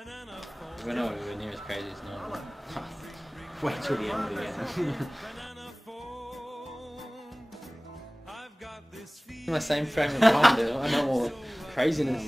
We're we're near as crazy as normal. Wait till the end of the game. In my same frame of mind, dude. I know more craziness.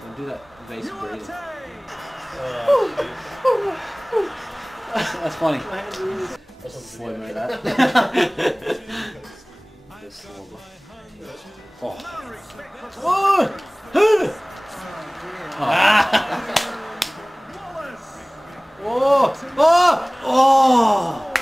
Don't do that basic breathing. That's funny. Mo that. Just slow mo. Oh. Oh! Oh! Oh!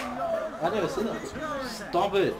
I never seen that. Stop it.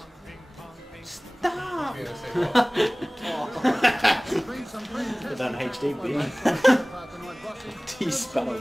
Stop! That on HDB. T spell.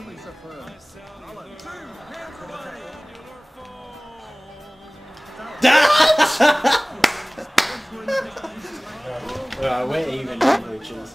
Alright, we're even glitches.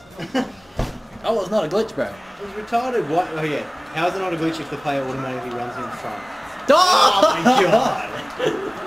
Oh, it's not a glitch, bro. It's retarded. What? Oh yeah. How's it not a glitch if the player automatically runs in front? Oh, Oh my god!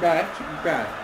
Bro, bro.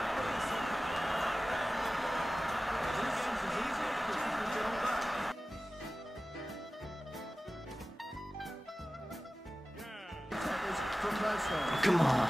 Come on.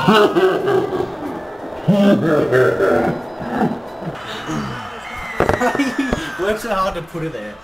Worked so hard to put it there.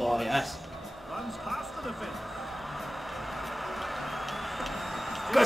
Oh yes. Runs past the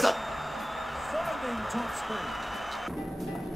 up. Finding top speed.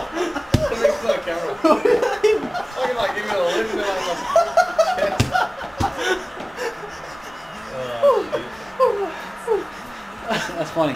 That's funny.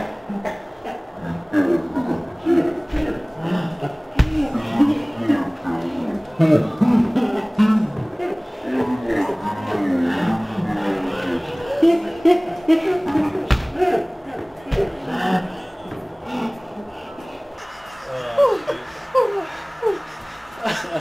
That's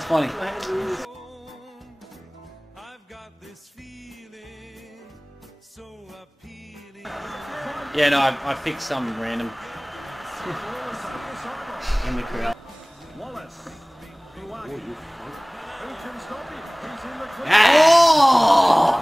funny. Yeah, no, I, I fixed some random. In the crowd. Wallace. Clear. Oh!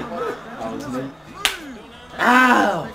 Ow!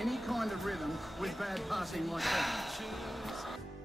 Any kind of rhythm with bad passing like that.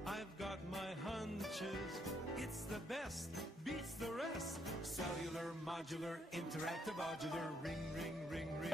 I've got my hunches. It's the best, beats the rest. Cellular, modular, interactive, modular. Ring, ring, ring, ring, ring,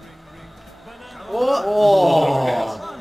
ring, ring. Oh!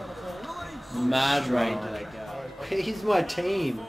Mad right. to. He's my team.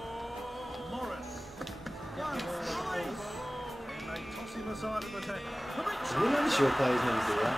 Know the short players never do that?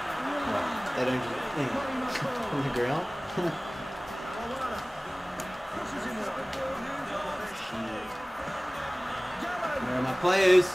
They don't just eh, on the ground. Where are my players?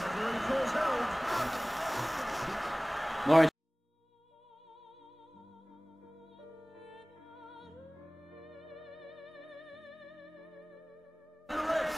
Lawrence.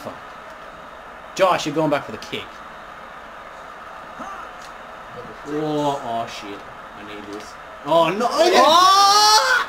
Fuck. Josh, you're going back for the kick. Oh, oh shit. I need this. Oh no! Oh!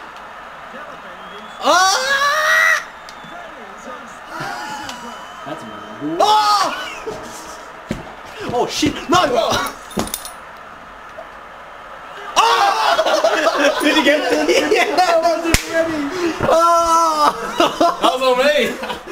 Oh! That's a Oh! Oh shit! No! Oh! oh! Did he get it? Oh! That was on me.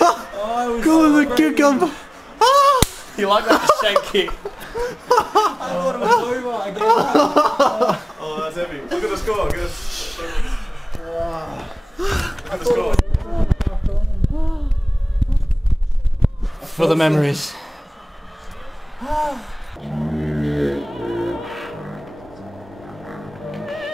Oh, Go on the cucumber. You like that shank kick? Oh, that's heavy. Look at the score. Look at the, look at the score. For the memories.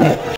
Yeah.